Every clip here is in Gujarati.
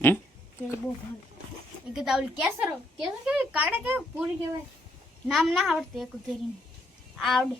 હમ? કેરી બહુ ભાવે. એ કે તાવડી કેસર કેસર કેવી કાકડા કેવી પૂરી કહેવાય નામ ના આવડતું એક કેરીનું આવડે.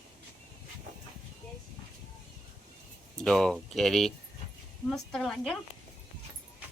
જો કેરી. મસ્ત લાગે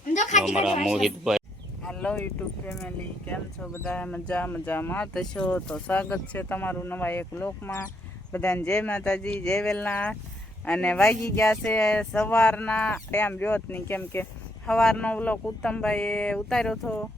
જો ખાટી અમારા મોહિતભાઈ. હેલો યુટ્યુબ ફેમિલી કેમ છો બધા? મજા મજામાં. થશો તો સ્વાગત છે તમારું નવા એક લોકમાં. બધાને જય માતાજી જય વેલનાથ. અને વાગી ગયા છે સવારના. ટાઈમ જોતની નહીં કેમ કે સવારનો વ્લોગ ઉત્તમભાઈએ ઉતાર્યો હતો.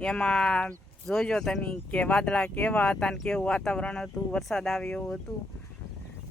એમાં જોજો તમે કે વાદળા કેવા હતા ને કેવું વાતાવરણ હતું વરસાદ આવે એવું હતું.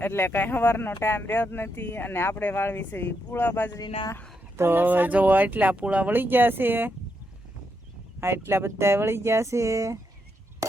એટલે કાંઈ સવારનો ટાઈમ રહ્યો જ નથી અને આપણે વાળવી છે પૂળા બાજરીના. તો જો એટલા પૂળા વળી ગયા છે. આ એટલા બધા વળી ગયા છે.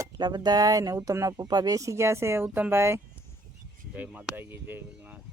એટલા બધા ને ઉત્તમના પપ્પા બેસી ગયા છે ઉત્તમભાઈ. જય માતાજી જય વેલનાથ.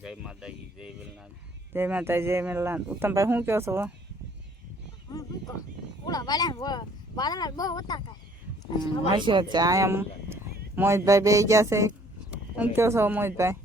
જય માતાજી જય વેલનાથ. જય માતા જય મેલા ઉત્તમભાઈ શું કહો છો હાશી છે આ એમ મોહિતભાઈ બે ગયા છે શું કહો છો મોહિતભાઈ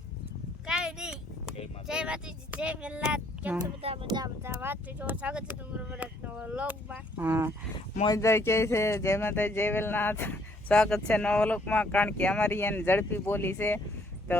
જય માતાજી જય વેલનાથ કેમ છો બધા બધા બધા વાત જો સ્વાગત છે તમારું બધા હા મોહિતભાઈ કહે છે જય માતા જય વેલનાથ સ્વાગત છે નવા લોકમાં કારણ કે અમારી એને ઝડપી બોલી છે તો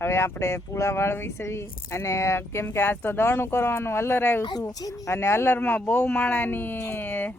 હવે આપણે પૂળા વાળવી છે અને કેમ કે આજ તો દળનું કરવાનું અલર આવ્યું હતું અને અલરમાં બહુ માણાની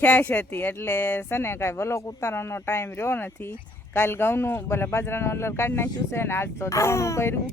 ખેંચ હતી. એટલે છે ને કાંઈ વલોક ઉતારવાનો ટાઈમ રહ્યો નથી. કાલ ઘઉંનું ભલે બાજરાનું અલર કાઢી નાખ્યું છે ને આજ તો દળનું કર્યું.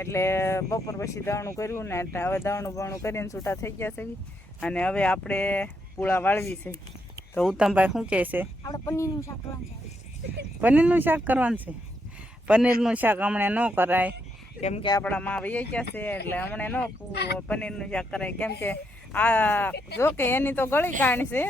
એટલે બપોર પછી દળનું કર્યું ને એટલે હવે દળનું બળનું કરીને છૂટા થઈ ગયા છે. અને હવે આપણે પૂળા વાળવી છે તો ઉત્તમભાઈ શું કહે છે? આપણે પનીરનું શાક કરવાનું છે. પનીરનું શાક કરવાનું છે? પનીરનું શાક હમણાં ન કરાય. કેમ કે આપણા માં વહી ગયા છે એટલે હમણાં ન પનીરનું શાક કરાય. કેમ કે આ જો કે એની તો ગળી કાણ છે.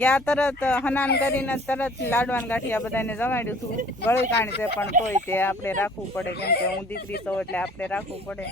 ગયા તરત હનાન કરીને તરત લાડવાન ગાંઠિયા બધાને જમાડ્યું હતું. ગળી કાણ છે પણ તોય તે આપણે રાખવું પડે. કેમ કે હું દીકરી તો એટલે આપણે રાખવું પડે.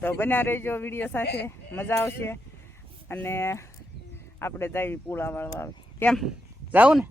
તો બન્યા રહેજો વીડિયો સાથે. મજા આવશે. અને આપણે દાવી પૂળા વાળવા આવે. કેમ? જાઉં ને?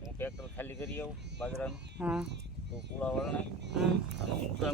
હું ટ્રેક્ટર ખાલી કરી આવું બાજરાનું. હા. એમ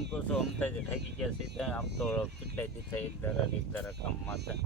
કહું છું અમથા જે થાકી ગયા છે ત્યાં આમ તો કેટલાય દીથા એક ધારા એક ધારા કામમાં હતા.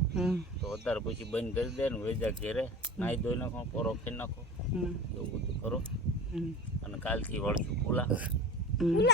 તો વધારે પછી બંધ કરી દે ને વેજા ઘેરે નાહી ધોઈ નાખો પોરો નાખો. એવું બધું કરો. અને કાલથી વળશું પૂળા હમ.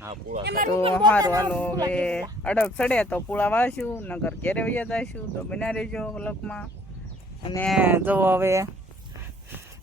હા પૂળા તો સારું હાલો હવે અડગ ચડે તો પૂળા વાળશું નગર ઘેરે વૈયા જઈશું તો બના રહેજો વ્લોગમાં અને જો હવે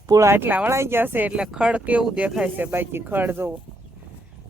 પૂળા એટલા વળાઈ ગયા છે એટલે ખડ કેવું દેખાય છે બાકી ખડ જોવો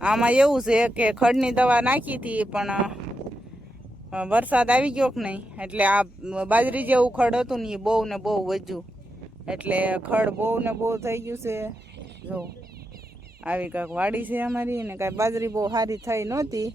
આમાં એવું છે કે ખડની દવા નાખી હતી, પણ વરસાદ આવી ગયો કે નહીં? એટલે આ બાજરી જેવું ખડ હતું ને એ બહુ ને બહુ વધ્યું. એટલે ખડ બહુ ને બહુ થઈ ગયું છે. જો, આવી કાંઈક વાડી છે અમારી અને કાંઈ બાજરી બહુ સારી થઈ નહોતી.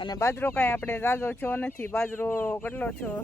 અને બાજરો કાંઈ આપણે રાજો છો નથી. બાજરો કેટલો છો?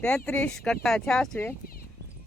તેત્રીસ કટ્ટા છા છે.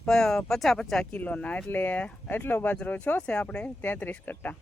પ- પચાસ પચાસ કિલોના. એટલે એટલો બાજરો છો છે આપણે? તેત્રીસ કટ્ટા.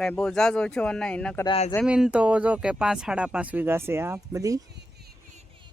કાંઈ બહુ જાજો છો નહીં નકર આ જમીન તો જો કે પાંચ સાડા પાંચ વીઘા છે આ બધી.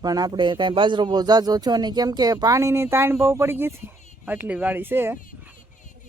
પણ આપણે કાંઈ બાજરો બહુ જાજો છો નહીં કેમ કે પાણીની તાણ બહુ પડી ગઈ છે. આટલી વાળી છે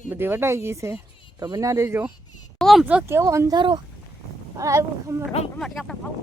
બધી વટાઈ ગઈ છે. તો બના દેજો આમ જો કેવો અંધારો. આવ્યો આપણે ભાવ.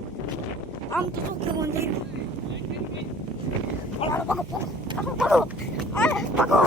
આમ તો કેવો અંધારો. પકડો, પકડો,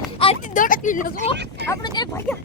પકડો, દોડતી છો આપણે કે ભાગ્યા?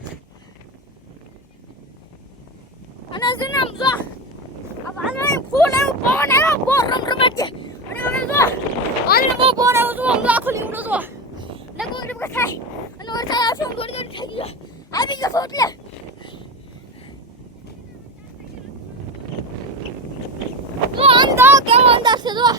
અને છે આમ જો? આ એમ ફૂલ આવ્યું પવન આવ્યો બહુ રમ રમ છે. અને હવે જો વાદળા બહુ બોર આવ્યો જો આમ આખો લીમડો ને લગો લગો થાય અને વરસાદ આવશે હું થોડી થોડી થઈ ગયો. આવી ગયો છો એટલે. જો અંદા કેવો અંદાજ છે જો.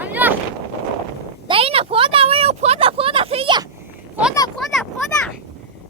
આમ જો દહીંના ફોદા હોય એવું ફોદા ફોદા થઈ ગયા ફોદા ફોદા ફોદા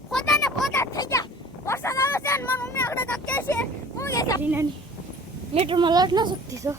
ફોદા ને ફોદા થઈ ગયા વરસાદ આવે છે ને મારી મમ્મી આગળ તક કે છે. હું કે સારી નાની. મીટરમાં લટ ન શકતી છો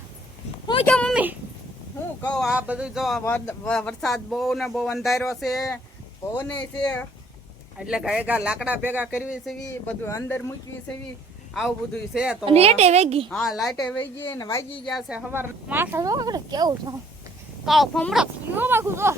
હું કે મમ્મી. હું કહું આ બધું જો વરસાદ બહુ ને બહુ અંધારો છે. પવને છે. એટલે ભેગા લાકડા ભેગા કરવી છે બધું અંદર મૂકવી છે આવું બધું છે તો લાઈટે વેગી. હા લાઈટે વેગી ને વાગી ગયા છે હવાર. માથા જો આગળ કેવું છે કાવ ફમડા થયો માખું જો.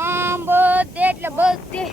આમ બધે એટલે બધે.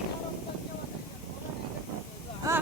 આ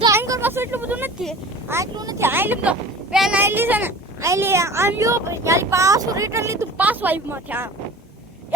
તો પાછું એટલું બધું નથી. આ એટલું નથી આઈ લીધો પેન આઈ લીધા ને. આઈ લે આમ લ્યો ત્યારે પાછું રિટર્ન લીધું, પાછું આવ્યું માથે આમ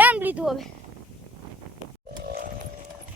એમ લીધું હવે.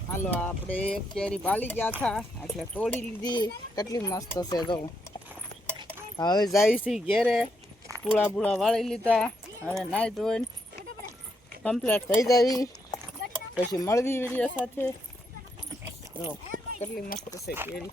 હાલો, આપણે એક કેરી બાળી ગયા હતા. એટલે તોડી લીધી. કેટલી મસ્ત છે તો હવે જઈશી ઘેરે. પૂળા બુળા વાળી લીધા. હવે નાઈ ધોઈને કમ્પ્લીટ થઈ જાવી. પછી મળવી વીડિયો સાથે. કેટલી મસ્ત છે કેરી.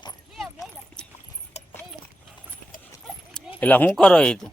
એટલે શું કરો એ તો?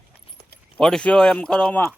પડશ્યો એમ કરવામાં?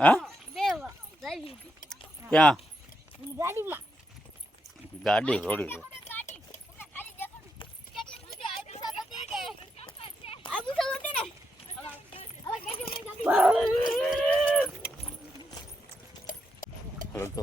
હા? ક્યાં? ગાડી થોડી છે.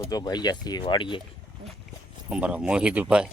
તો તો ભાઈ છીએ વાડીએ અમારા મોહિતભાઈ.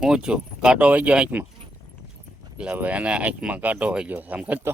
હું છું? કાંટો વાઈ ગયો આંખમાં? એટલે હવે એને આંખમાં કાંટો વાઈ ગયો. આમ કરતો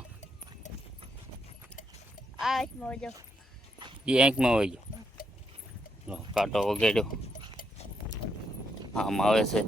આંખમાં જો એ આંખમાં વાઈ ગયો. કાંટો વગાડ્યો. આમ આવે છે.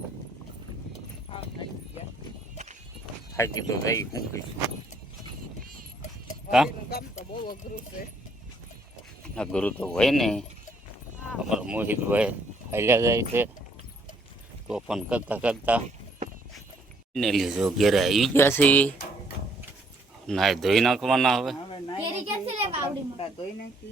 થાકી તો થઈ હું કહીશું કામ તો બહુ અઘરું તો હોય ને. અમારા મોહિતભાઈ હાલ્યા જાય છે. તો પણ કરતા કરતા ને લીધો ઘેરે આવી ગયા છે. નાય ધોઈ નાખવાના હવે?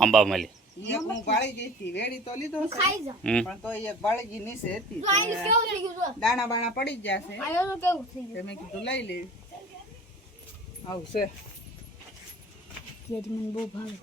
આંબા મળી. દાણા બાણા પડી ગયા છે. આયો તો કેવું થઈ એટલે મેં કીધું લઈ લેવી આવું છે મને બહુ ભાવે.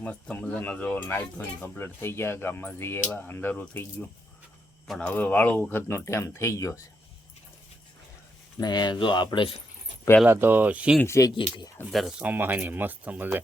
મસ્ત મજાના જો નાઈ ધોઈને કમ્પ્લીટ થઈ ગયા ગામમાં જઈએ એવા અંધારું થઈ ગયું. પણ હવે વાળો વખતનો ટાઈમ થઈ ગયો છે. ને જો આપણે પહેલાં તો સિંગ શેકી હતી. અત્યારે સોમાહાની મસ્ત મજા.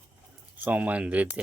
સોમાની રીતે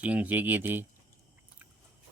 સિંગ શેકી હતી.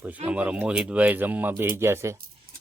પછી અમારા મોહિતભાઈ જમવા બેસી ગયા છે.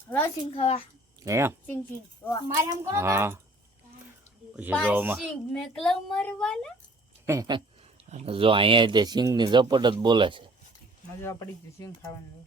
હા? સિંગ ખાવા હે સિંગ સિંગ મારે આમ કરો હા પછી જો અહીંયા તે સિંગની ઝપટ જ બોલે છે. મજા પડી ગઈ સિંગ ખાવાની.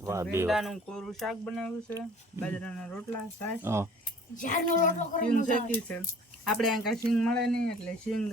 વાહ બે ભીંડાનું કોરું શાક બનાવ્યું છે. બાજરાના રોટલા છાશ. હા. રોટલો કરો છે. આપણે અહીં કાંઈ સિંગ મળે નહીં એટલે સિંગ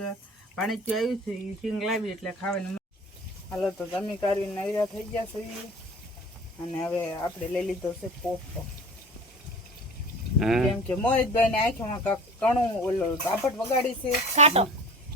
પાણી આવ્યું છે એ સિંગ લાવી એટલે ખાવાની હાલો તો તમે કાઢીને નૈરા થઈ ગયા છો ઈ. અને હવે આપણે લઈ લીધો છે હમ કેમ કે મોહિતભાઈ ને આંખોમાં કાંક કણું ઓલો કાપટ વગાડી છે. કાટો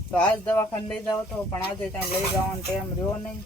તો આજ દવાખાને લઈ જાવ તો પણ આજે કાંઈ લઈ જવાનો ટાઈમ રહ્યો નહીં.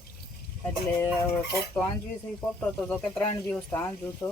એટલે હવે પોપટો આંજવી છે પોપટો તો તો કે ત્રણ દિવસ તો આંજવું તો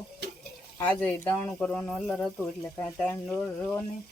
આજે દાવણું કરવાનું અલર હતું એટલે કાંઈ ટાઈમ રહ્યો નહીં.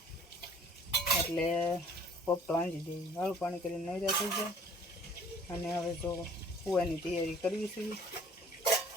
એટલે પોપટો આંજી દઈએ હળું પાણી કરીને નવરા થઈ જાય. અને હવે તો કૂવાની તૈયારી કરવી છે.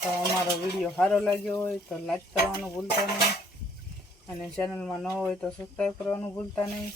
તો અમારો વીડિયો સારો લાગ્યો હોય તો લાઈક કરવાનું ભૂલતા નહીં. અને ચેનલમાં ન હોય તો સબસ્ક્રાઈબ કરવાનું ભૂલતા નહીં.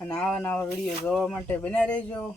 અને આવા નવા વીડિયો જોવા માટે બન્યા રહેજો.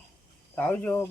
તો આવજો.